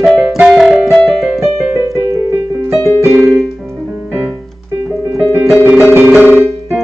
Thank you.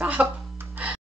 Stop.